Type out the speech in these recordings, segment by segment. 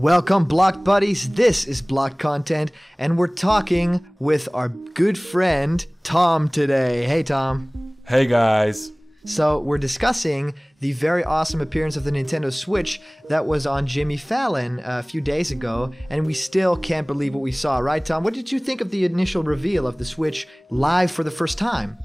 Welcome, Blocked Buddies. This is Blocked Content, and we're talking with our good friend Tom today. Hey, Tom. Hey, guys. So, we're discussing the very awesome appearance of the Nintendo Switch that was on Jimmy Fallon a few days ago, and we still can't believe what we saw, right, Tom? What did you think of the initial reveal of the Switch live for the first time?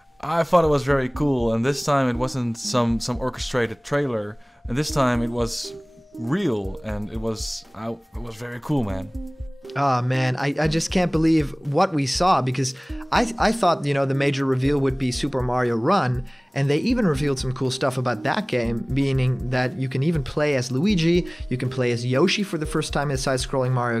I thought it was very cool, and this time it wasn't some some orchestrated trailer, and this time it was real, and it was I, it was very cool, man. Oh man, I, I just can't believe what we saw because I I thought you know the major reveal would be Super Mario Run, and they even revealed some cool stuff about that game, meaning that you can even play as Luigi, you can play as Yoshi for the first time in a side-scrolling Mario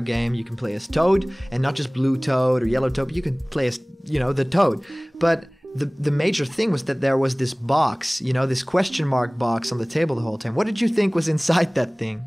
game, you can play as Toad, and not just Blue Toad or Yellow Toad, but you can play as you know the Toad, but the the major thing was that there was this box, you know, this question mark box on the table the whole time. What did you think was inside that thing?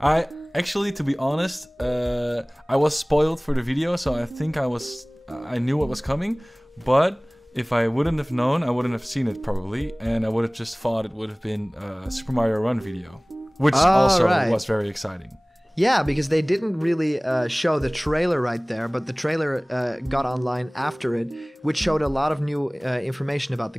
I actually, to be honest, uh, I was spoiled for the video, so I think I was I knew what was coming, but if I wouldn't have known, I wouldn't have seen it probably, and I would have just thought it would have been a Super Mario Run video, which oh, also right. was very exciting. Yeah, because they didn't really uh, show the trailer right there, but the trailer uh, got online after it, which showed a lot of new uh, information about the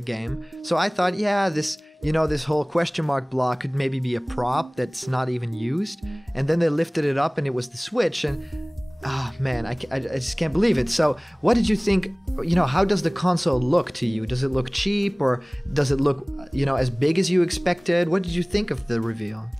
game. So I thought, yeah, this you know this whole question mark block could maybe be a prop that's not even used. And then they lifted it up, and it was the Switch, and oh, man, I, I, I just can't believe it. So what did you think? You know, how does the console look to you? Does it look cheap, or does it look you know as big as you expected? What did you think of the reveal?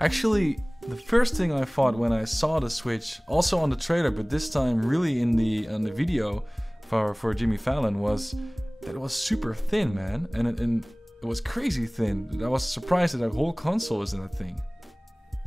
Actually, the first thing I thought when I saw the Switch, also on the trailer, but this time really in the in the video for for Jimmy Fallon, was that it was super thin, man, and it, and it was crazy thin. I was surprised that a whole console isn't a thing.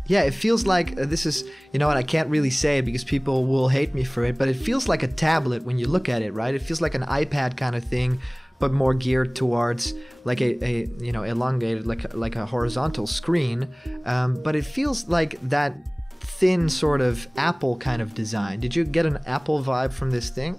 Yeah, it feels like uh, this is, you know, and I can't really say it because people will hate me for it, but it feels like a tablet when you look at it, right? It feels like an iPad kind of thing but more geared towards like a, a you know elongated like like a horizontal screen. Um, but it feels like that thin sort of Apple kind of design. Did you get an Apple vibe from this thing?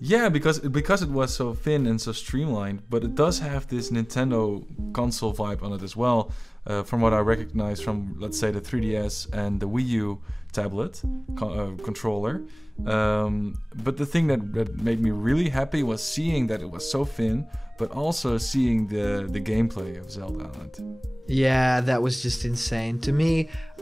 Yeah, because because it was so thin and so streamlined, but it does have this Nintendo console vibe on it as well. Uh, from what I recognize from, let's say, the 3DS and the Wii U tablet co- uh, controller. Um, but the thing that, that made me really happy was seeing that it was so thin, but also seeing the, the gameplay of Zelda it. Yeah, that was just insane. To me,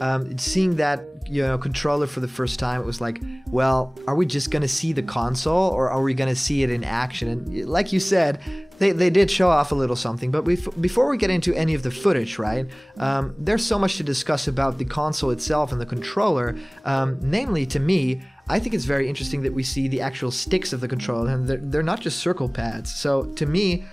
um, seeing that you know controller for the first time, it was like, well, are we just gonna see the console, or are we gonna see it in action? And like you said, they, they did show off a little something. But before we get into any of the footage, right? Um, there's so much to discuss about the console itself and the controller. Um, namely, to me, I think it's very interesting that we see the actual sticks of the controller, and they're, they're not just circle pads. So to me,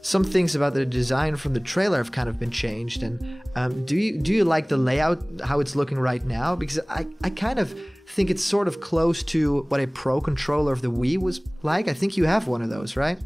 some things about the design from the trailer have kind of been changed. And um, do you do you like the layout, how it's looking right now? Because I, I kind of think it's sort of close to what a pro controller of the Wii was like. I think you have one of those, right?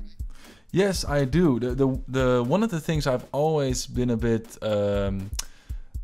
Yes, I do. The the, the one of the things I've always been a bit um,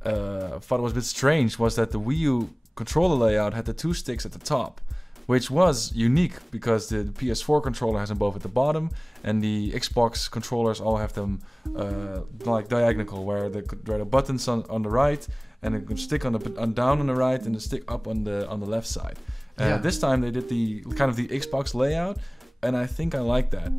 uh, thought was a bit strange was that the Wii U controller layout had the two sticks at the top, which was unique because the, PS4 controller has them both at the bottom, and the Xbox controllers all have them uh, like diagonal, where the where the buttons on, on the right and a stick on the on down on the right and the stick up on the on the left side. Uh, yeah. This time they did the kind of the Xbox layout, and I think I like that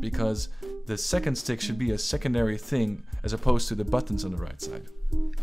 because the second stick should be a secondary thing as opposed to the buttons on the right side.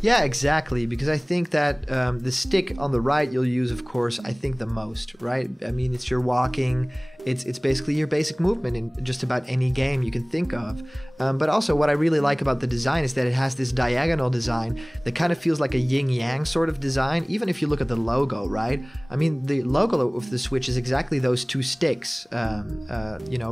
Yeah, exactly. Because I think that um, the stick on the right you'll use, of course, I think the most, right? I mean, it's your walking, it's it's basically your basic movement in just about any game you can think of. Um, but also, what I really like about the design is that it has this diagonal design that kind of feels like a yin yang sort of design. Even if you look at the logo, right? I mean, the logo of the Switch is exactly those two sticks, um, uh, you know,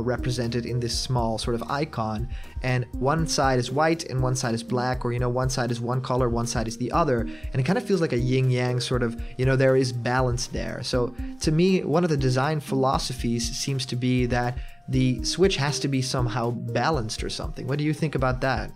represented in this small sort of icon. And one side is white and one side is black, or you know, one side is one color, one side is the other, and it kind of feels like a yin yang sort of. You know, there is balance there. So to me, one of the design philosophies seems to be that the Switch has to be somehow balanced or something. What do you think about that?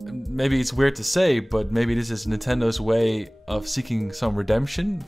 Maybe it's weird to say, but maybe this is Nintendo's way of seeking some redemption.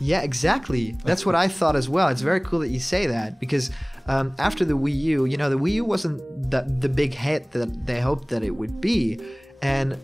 Yeah, exactly. That's what I thought as well. It's very cool that you say that because um, after the Wii U, you know, the Wii U wasn't the, the big hit that they hoped that it would be. And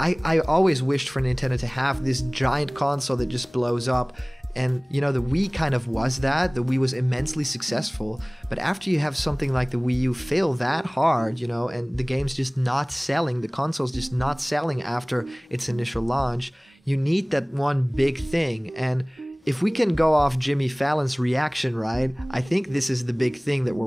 I, I always wished for Nintendo to have this giant console that just blows up. And you know, the Wii kind of was that. The Wii was immensely successful. But after you have something like the Wii U fail that hard, you know, and the game's just not selling, the console's just not selling after its initial launch, you need that one big thing. And if we can go off Jimmy Fallon's reaction, right, I think this is the big thing that we're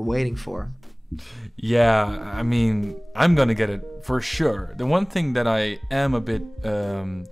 waiting for. Yeah, I mean, I'm gonna get it for sure. The one thing that I am a bit um,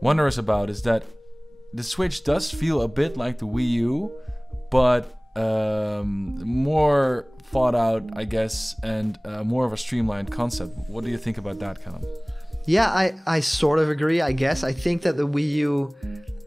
wondrous about is that the Switch does feel a bit like the Wii U, but um, more thought out, I guess, and uh, more of a streamlined concept. What do you think about that, Callum? Yeah, I, I sort of agree, I guess. I think that the Wii U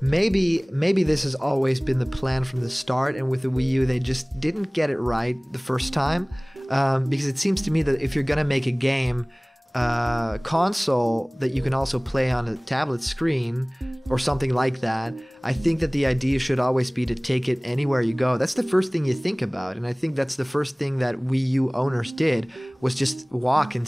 maybe maybe this has always been the plan from the start and with the Wii U they just didn't get it right the first time. Um, because it seems to me that if you're gonna make a game uh, console that you can also play on a tablet screen or something like that, I think that the idea should always be to take it anywhere you go. That's the first thing you think about, and I think that's the first thing that Wii U owners did was just walk and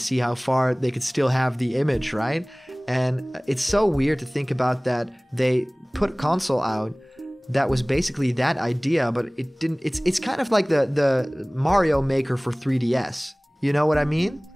see how far they could still have the image, right? And it's so weird to think about that they put a console out that was basically that idea, but it didn't. It's it's kind of like the the Mario Maker for 3DS. You know what I mean?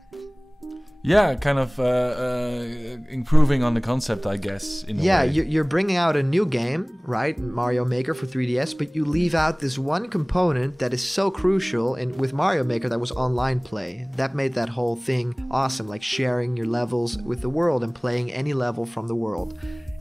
Yeah, kind of uh, uh, improving on the concept, I guess. yeah, you're bringing out a new game, right? Mario Maker for 3DS, but you leave out this one component that is so crucial. And with Mario Maker, that was online play. That made that whole thing awesome, like sharing your levels with the world and playing any level from the world.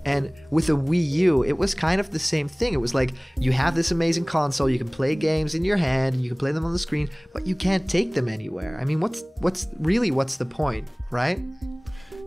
And with the Wii U, it was kind of the same thing. It was like you have this amazing console, you can play games in your hand, and you can play them on the screen, but you can't take them anywhere. I mean, what's what's really what's the point, right?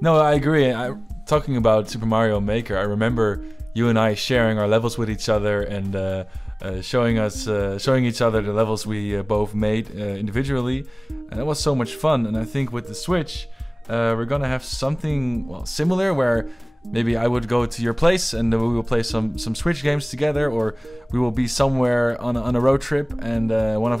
No, I agree. I, talking about Super Mario Maker, I remember you and I sharing our levels with each other and uh, uh, showing us uh, showing each other the levels we uh, both made uh, individually, and it was so much fun. And I think with the Switch, uh, we're gonna have something well similar where maybe I would go to your place and we will play some some Switch games together, or we will be somewhere on a, on a road trip and uh, one of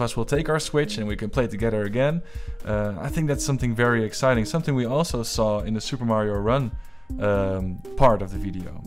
us will take our Switch and we can play together again. Uh, I think that's something very exciting. Something we also saw in the Super Mario Run um, part of the video.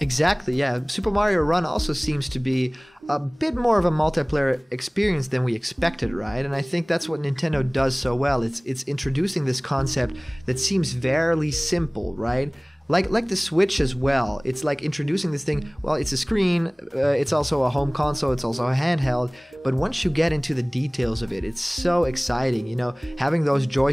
Exactly, yeah. Super Mario Run also seems to be a bit more of a multiplayer experience than we expected, right? And I think that's what Nintendo does so well. It's it's introducing this concept that seems very simple, right? Like like the Switch as well. It's like introducing this thing. Well, it's a screen. Uh, it's also a home console. It's also a handheld. But once you get into the details of it, it's so exciting. You know, having those Joy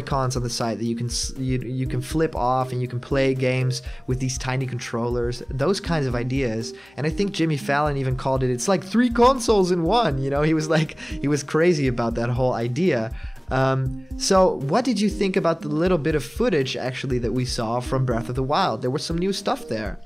Cons on the side that you can you, you can flip off and you can play games with these tiny controllers. Those kinds of ideas. And I think Jimmy Fallon even called it. It's like three consoles in one. You know, he was like he was crazy about that whole idea. Um, so, what did you think about the little bit of footage actually that we saw from Breath of the Wild? There was some new stuff there.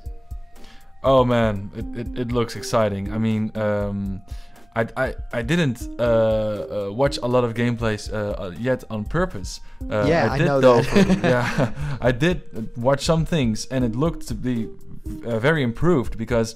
Oh man, it, it, it looks exciting. I mean, um, I, I, I didn't uh, uh, watch a lot of gameplays uh, uh yet on purpose. Uh, yeah, I, did, I know though, that. yeah, I did watch some things, and it looked to be uh, very improved because,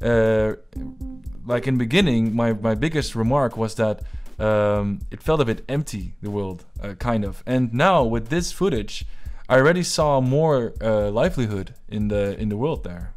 like in beginning, my, my biggest remark was that um, it felt a bit empty, the world, uh, kind of. And now with this footage, I already saw more uh, livelihood in the in the world there.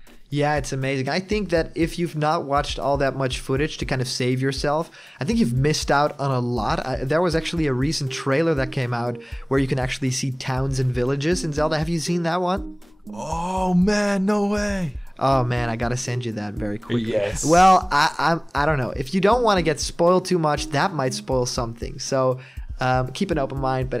Yeah, it's amazing. I think that if you've not watched all that much footage to kind of save yourself, I think you've missed out on a lot. I, there was actually a recent trailer that came out where you can actually see towns and villages in Zelda. Have you seen that one? Oh man, no way. Oh man, I gotta send you that very quickly. Yes. Well, I I'm, I don't know. If you don't want to get spoiled too much, that might spoil something. So um, keep an open mind. But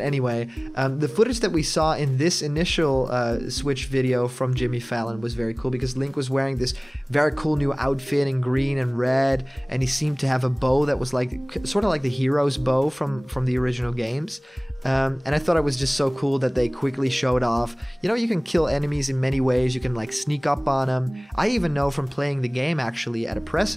anyway, um, the footage that we saw in this initial uh, Switch video from Jimmy Fallon was very cool because Link was wearing this very cool new outfit in green and red, and he seemed to have a bow that was like sort of like the hero's bow from from the original games. Um, and I thought it was just so cool that they quickly showed off. You know, you can kill enemies in many ways. You can like sneak up on them. I even know from playing the game actually at a press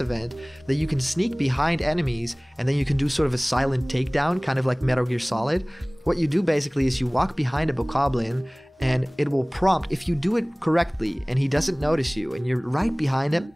event that you can sneak behind enemies and then you can do sort of a silent takedown, kind of like Metal Gear Solid. What you do basically is you walk behind a bokoblin and it will prompt if you do it correctly and he doesn't notice you and you're right behind him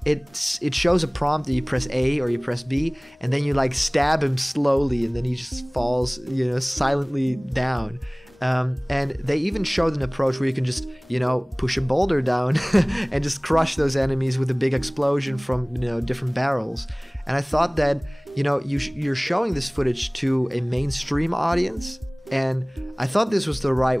it it shows a prompt that you press A or you press B, and then you like stab him slowly, and then he just falls, you know, silently down. Um, and they even showed an approach where you can just, you know, push a boulder down and just crush those enemies with a big explosion from, you know, different barrels. And I thought that, you know, you sh- you're showing this footage to a mainstream audience. And I thought this was the right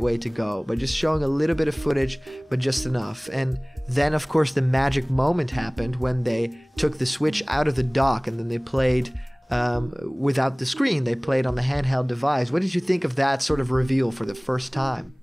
way to go, by just showing a little bit of footage, but just enough. And then, of course, the magic moment happened when they took the Switch out of the dock and then they played um, without the screen. They played on the handheld device. What did you think of that sort of reveal for the first time?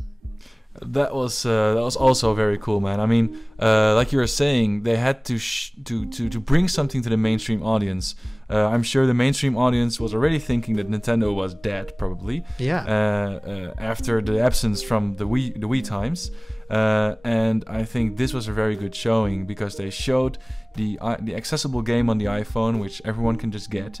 That was uh, that was also very cool, man. I mean, uh, like you were saying, they had to to to to bring something to the mainstream audience. Uh, I'm sure the mainstream audience was already thinking that Nintendo was dead, probably. Yeah. Uh, uh, after the absence from the Wii the Wii times, uh, and I think this was a very good showing because they showed the uh, the accessible game on the iPhone, which everyone can just get,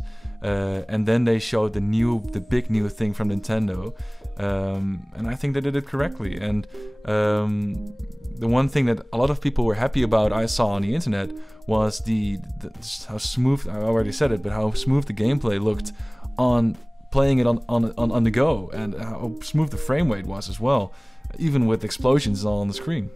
uh, and then they showed the new the big new thing from Nintendo, um, and I think they did it correctly. And um, the one thing that a lot of people were happy about, I saw on the internet, was the, the how smooth. I already said it, but how smooth the gameplay looked on playing it on on on, on the go, and how smooth the frame rate was as well, even with explosions all on the screen.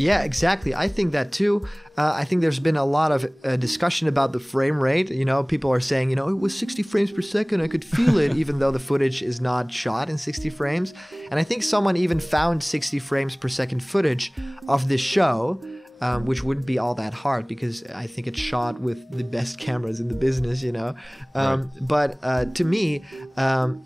Yeah, exactly. I think that too. Uh, I think there's been a lot of uh, discussion about the frame rate. You know, people are saying, you know, it was 60 frames per second. I could feel it, even though the footage is not shot in 60 frames. And I think someone even found 60 frames per second footage of this show um, which wouldn't be all that hard because I think it's shot with the best cameras in the business, you know. Um, right. But uh, to me, um,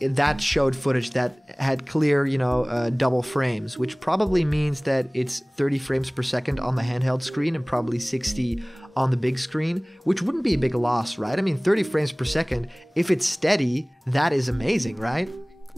that showed footage that had clear, you know, uh, double frames, which probably means that it's 30 frames per second on the handheld screen and probably 60 on the big screen, which wouldn't be a big loss, right? I mean, 30 frames per second, if it's steady, that is amazing, right?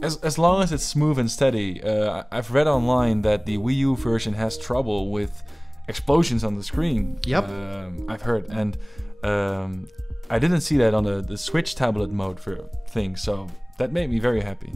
As, as long as it's smooth and steady, uh, I've read online that the Wii U version has trouble with explosions on the screen. Yep. Um, I've heard, and um, I didn't see that on the, the Switch tablet mode for thing, so that made me very happy.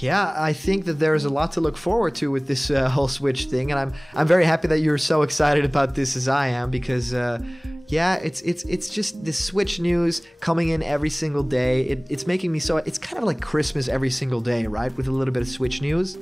Yeah, I think that there's a lot to look forward to with this uh, whole Switch thing, and I'm I'm very happy that you're so excited about this as I am because. Uh, yeah, it's it's it's just the Switch news coming in every single day. It, it's making me so. It's kind of like Christmas every single day, right? With a little bit of Switch news.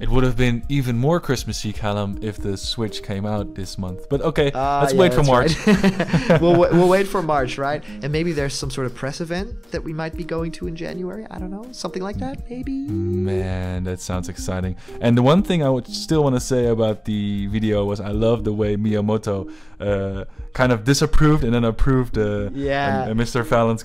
It would have been even more Christmassy, Callum, if the Switch came out this month. But okay, uh, let's yeah, wait for March. Right. we'll, we'll wait for March, right? And maybe there's some sort of press event that we might be going to in January. I don't know, something like that, maybe. Man, that sounds exciting. And the one thing I would still want to say about the video was I love the way Miyamoto uh, kind of disapproved and then approved uh, yeah. Mr. Fallon's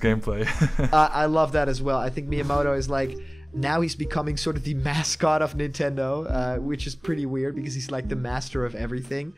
gameplay. I love that as well. I think Miyamoto is like now he's becoming sort of the mascot of Nintendo, uh, which is pretty weird because he's like the master of everything.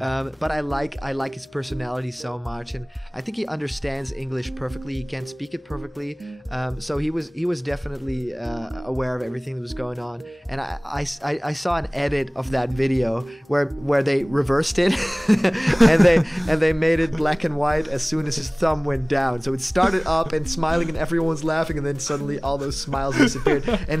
Um, but I like I like his personality so much, and I think he understands English perfectly. He can speak it perfectly, um, so he was he was definitely uh, aware of everything that was going on. And I, I, I saw an edit of that video where where they reversed it, and they and they made it black and white as soon as his thumb went down. So it started up and smiling, and everyone was laughing, and then suddenly all those smiles disappeared, and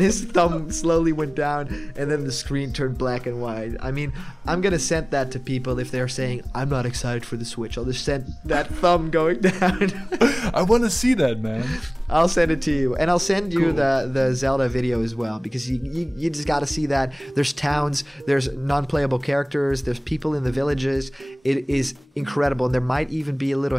his thumb slowly went down, and then the screen turned black and white. I mean, I'm gonna send that to people if if they're saying I'm not excited for the Switch, I'll just send that thumb going down. I want to see that, man. I'll send it to you, and I'll send you cool. the the Zelda video as well because you you, you just got to see that. There's towns, there's non-playable characters, there's people in the villages. It is incredible, and there might even be a little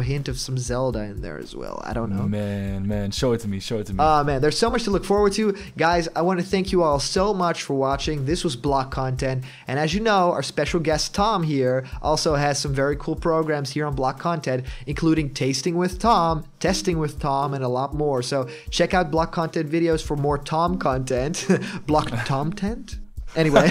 hint of some Zelda in there as well. I don't know. Man, man, show it to me, show it to me. Oh man, there's so much to look forward to, guys. I want to thank you all so much for watching. This was Blocked Content, and as you know, our special guest Tom here also has some very cool programs here on Blocked Content, including Tasting with Tom, Testing with Tom, and a lot more more. So check out Blocked Content videos for more Tom content. Block Tom tent? Anyway,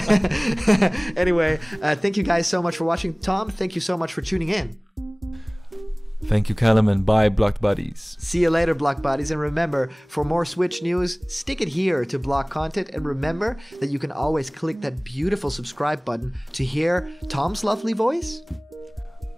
anyway, uh, thank you guys so much for watching. Tom, thank you so much for tuning in. Thank you, Callum, and bye, Blocked Buddies. See you later, Block Buddies. And remember, for more Switch news, stick it here to Blocked Content. And remember that you can always click that beautiful subscribe button to hear Tom's lovely voice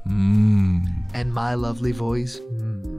mm. and my lovely voice. Mm.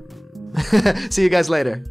See you guys later.